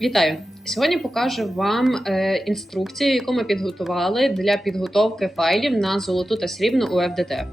Вітаю! Сьогодні покажу вам е, інструкцію, яку ми підготували для підготовки файлів на золоту та срібну у FDTF.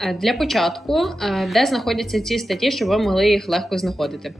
Е, Для початку, е, де знаходяться ці статті, щоб ви могли їх легко знаходити.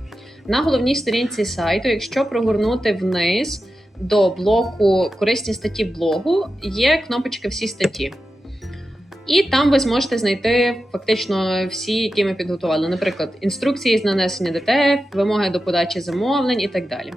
На головній сторінці сайту, якщо прогорнути вниз до блоку Корисні статті блогу, є кнопочка Всі статті. І там ви зможете знайти фактично всі, які ми підготували. Наприклад, інструкції з нанесення ДТФ, вимоги до подачі замовлень і так далі.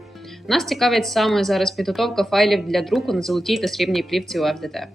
Нас цікавить саме зараз підготовка файлів для друку на золотій та срібній плівці у FDTF.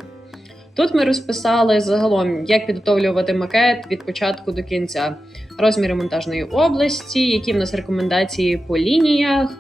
Тут ми розписали загалом, як підготовлювати макет від початку до кінця, розміри монтажної області, які в нас рекомендації по лініях,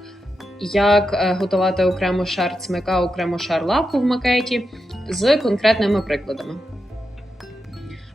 як е, готувати окремо шар цмика, окремо шар лаку в макеті з конкретними прикладами.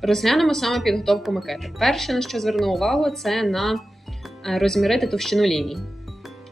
Розглянемо саме підготовку макету. Перше, на що зверну увагу, це на е, розмірити товщину ліній.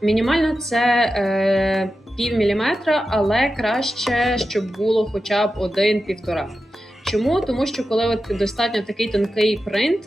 Мінімально це е, пів міліметра, але краще, щоб було хоча б один-півтора. Чому? Тому що коли от достатньо такий тонкий принт,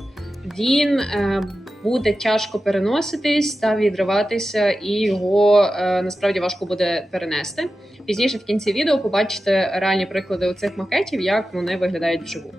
він е, буде тяжко переноситись та відриватися, і його е, насправді важко буде перенести. Пізніше в кінці відео побачите реальні приклади оцих макетів, як вони виглядають вживу.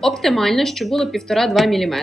Оптимально, щоб було 1,5-2 мм.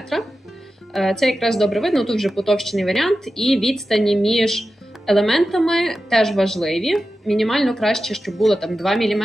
Е, Це якраз добре видно. Тут вже потовщений варіант, і відстані між елементами теж важливі. Мінімально краще, щоб було там 2 мм,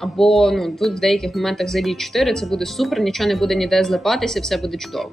або ну тут в деяких моментах взагалі 4, Це буде супер, нічого не буде ніде злипатися, все буде чудово.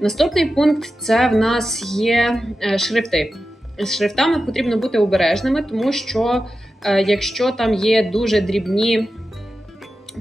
Наступний пункт це в нас є е, шрифти. З шрифтами потрібно бути обережними, тому що е, якщо там є дуже дрібні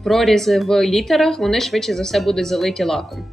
прорізи в літерах, вони швидше за все будуть залиті лаком.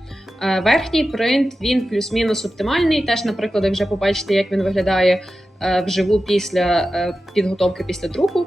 Е, Верхній принт він плюс-мінус оптимальний. Теж, наприклад, вже побачите, як він виглядає е, вживу після е, підготовки після друку.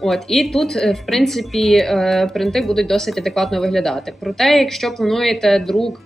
От і тут, в принципі, принти будуть досить адекватно виглядати. Проте, якщо плануєте друк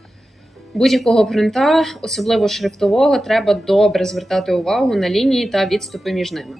будь-якого принта, особливо шрифтового, треба добре звертати увагу на лінії та відступи між ними.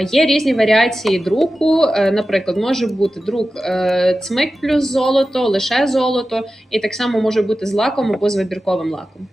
Є різні варіації друку. Е, Наприклад, може бути друк е, цмик плюс золото, лише золото, і так само може бути з лаком або з вибірковим лаком.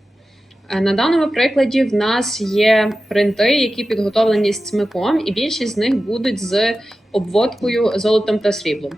Е, На даному прикладі в нас є принти, які підготовлені з цмиком, і більшість з них будуть з обводкою золотом та сріблом.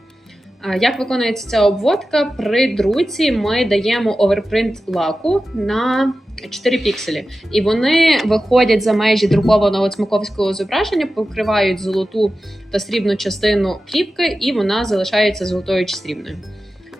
Як виконується ця обводка? При друці ми даємо оверпринт лаку на 4 пікселі, і вони виходять за межі друкованого цмаковського зображення, покривають золоту та срібну частину плівки, і вона залишається золотою чи срібною.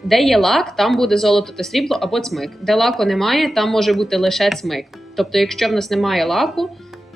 Де є лак, там буде золото та срібло або цмик. Де лаку немає, там може бути лише цмик. Тобто, якщо в нас немає лаку,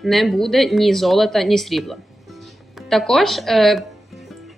не буде ні золота, ні срібла. Також е,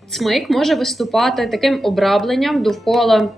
цмик може виступати таким обрабленням довкола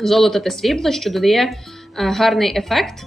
золота та срібла, що додає е, гарний ефект.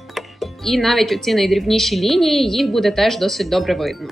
І навіть оці найдрібніші лінії їх буде теж досить добре видно.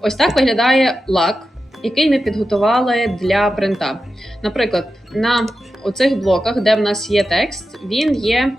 Ось так виглядає лак, який ми підготували для принта. Наприклад, на оцих блоках, де в нас є текст, він є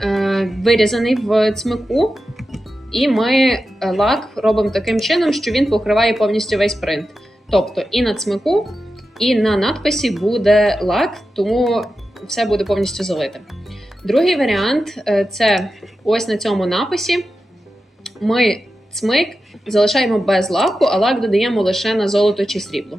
е, вирізаний в цмику, і ми е, лак робимо таким чином, що він покриває повністю весь принт. Тобто і на цмику, і на надписі буде лак, тому все буде повністю залите. Другий варіант е, це ось на цьому написі. Ми цмик залишаємо без лаку, а лак додаємо лише на золото чи срібло.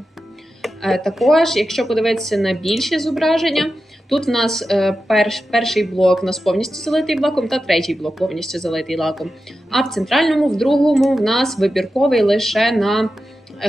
Е, Також, якщо подивитися на більші зображення, тут в нас е, перш, перший блок у нас повністю залитий лаком, та третій блок повністю залитий лаком. А в центральному, в другому, в нас вибірковий лише на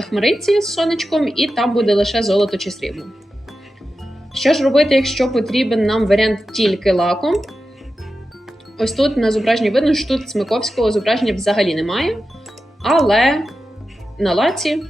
хмариці з сонечком, і там буде лише золото чи срібло. Що ж робити, якщо потрібен нам варіант тільки лаком? Ось тут на зображенні видно, що тут смиковського зображення взагалі немає, але на лаці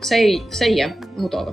все, все є готове.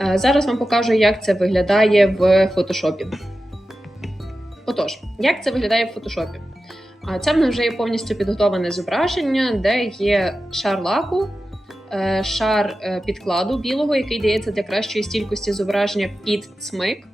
Е, Зараз вам покажу, як це виглядає в фотошопі. Отож, як це виглядає в фотошопі? Це в нас вже є повністю підготовлене зображення, де є шар лаку, е, шар е, підкладу білого, який дається для кращої стількості зображення під цмик,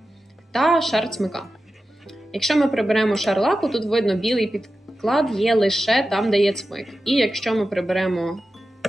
та шар цмика. Якщо ми приберемо шар лаку, тут видно, білий підклад є лише там, де є цмик. І якщо ми приберемо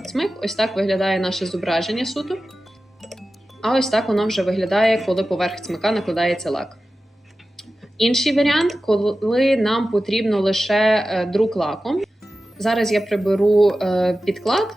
цмик, ось так виглядає наше зображення суто. А ось так воно вже виглядає, коли поверх цмика накладається лак. Інший варіант, коли нам потрібно лише е, друк лаком. Зараз я приберу е, підклад,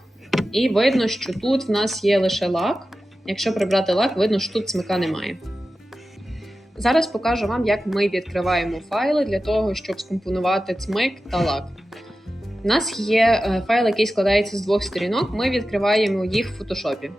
і видно, що тут в нас є лише лак. Якщо прибрати лак, видно, що тут цмика немає. Зараз покажу вам, як ми відкриваємо файли для того, щоб скомпонувати цмик та лак. У нас є е, файл, який складається з двох сторінок. Ми відкриваємо їх в фотошопі.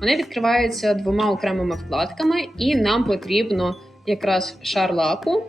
Вони відкриваються двома окремими вкладками, і нам потрібно якраз шар лаку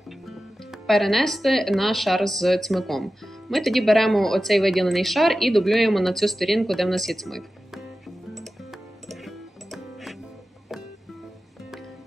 перенести на шар з цмиком. Ми тоді беремо оцей виділений шар і дублюємо на цю сторінку, де в нас є цмик.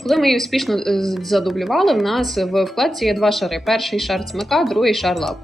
Коли ми її успішно е, задублювали, в нас в вкладці є два шари: перший шар цмика, другий шар лаку.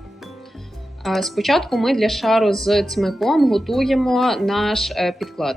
Спочатку ми для шару з цмиком готуємо наш е, підклад.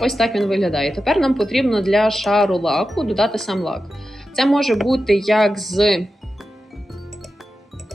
Ось так він виглядає. Тепер нам потрібно для шару лаку додати сам лак. Це може бути як з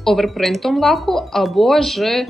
оверпринтом лаку, або ж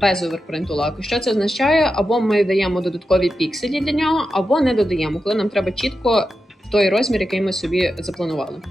без оверпринту лаку. Що це означає? Або ми даємо додаткові пікселі для нього, або не додаємо, коли нам треба чітко той розмір, який ми собі запланували.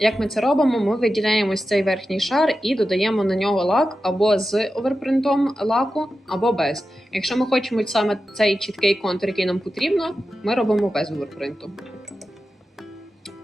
Як ми це робимо? Ми виділяємо цей верхній шар і додаємо на нього лак або з оверпринтом лаку, або без. Якщо ми хочемо саме цей чіткий контур, який нам потрібно, ми робимо без оверпринту.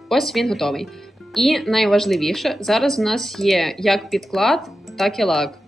Ось він готовий. І найважливіше, зараз у нас є як підклад, так і лак.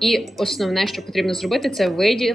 І основне, що потрібно зробити, це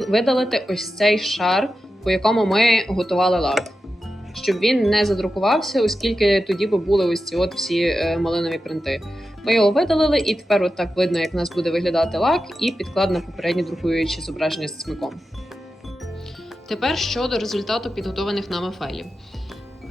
видалити ось цей шар, по якому ми готували лак. Щоб він не задрукувався, оскільки тоді би були ось ці от всі е, малинові принти. Ми його видалили, і тепер от так видно, як у нас буде виглядати лак, і підклад на попередні друкуючі зображення з цмиком. Тепер щодо результату підготованих нами файлів.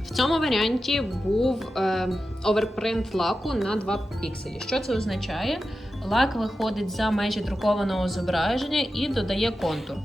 В цьому варіанті був е, оверпринт лаку на 2 пікселі. Що це означає? Лак виходить за межі друкованого зображення і додає контур.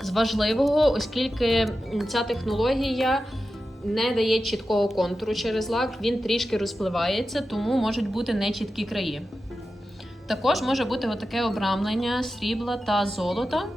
З важливого, оскільки ця технологія не дає чіткого контуру через лак, він трішки розпливається, тому можуть бути нечіткі краї. Також може бути отаке обрамлення срібла та золота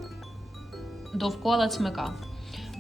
довкола цмика.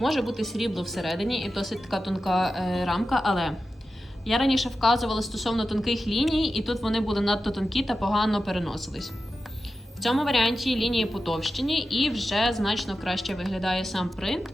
Може бути срібло всередині і досить така тонка е, рамка, але я раніше вказувала стосовно тонких ліній, і тут вони були надто тонкі та погано переносились. В цьому варіанті лінії потовщені і вже значно краще виглядає сам принт.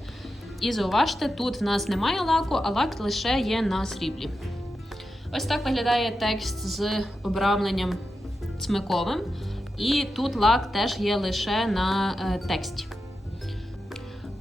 І зауважте, тут в нас немає лаку, а лак лише є на сріблі. Ось так виглядає текст з обрамленням цмиковим. І тут лак теж є лише на е, тексті.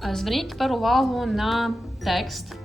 Е, Зверніть тепер увагу на текст.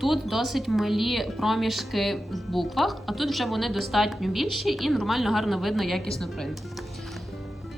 Тут досить малі проміжки в буквах, а тут вже вони достатньо більші і нормально гарно видно якісно принт.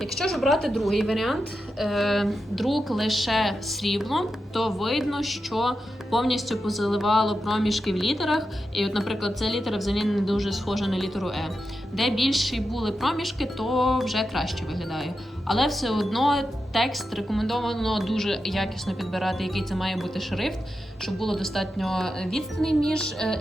Якщо ж обрати другий варіант, е, друк лише сріблом, то видно, що повністю позаливало проміжки в літерах. І, от, наприклад, ця літера взагалі не дуже схожа на літеру Е. Де більші були проміжки, то вже краще виглядає. Але все одно текст рекомендовано дуже якісно підбирати, який це має бути шрифт, щоб було достатньо відстані між е,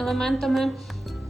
елементами.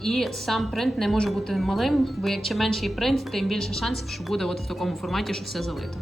І сам принт не може бути малим, бо як чим менший принт, тим більше шансів, що буде от в такому форматі, що все залито.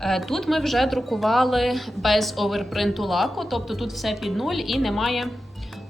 Е, Тут ми вже друкували без оверпринту лаку, тобто тут все під нуль і немає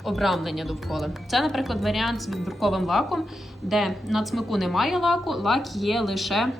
обрамлення довкола. Це, наприклад, варіант з відбірковим лаком, де на цмику немає лаку, лак є лише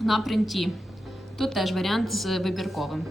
на принті. Тут теж варіант з вибірковим.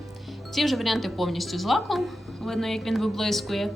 Ці вже варіанти повністю з лаком, видно, як він виблискує.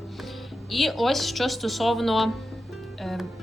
І ось що стосовно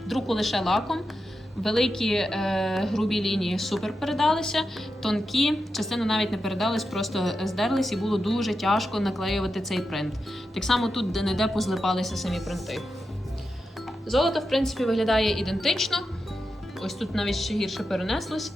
друку лише лаком. Великі е, грубі лінії супер передалися, тонкі частину навіть не передались, просто здерлись і було дуже тяжко наклеювати цей принт. Так само тут де-не-де позлипалися самі принти. Золото, в принципі, виглядає ідентично. Ось тут навіть ще гірше перенеслось.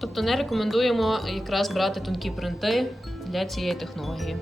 Тобто не рекомендуємо якраз брати тонкі принти для цієї технології.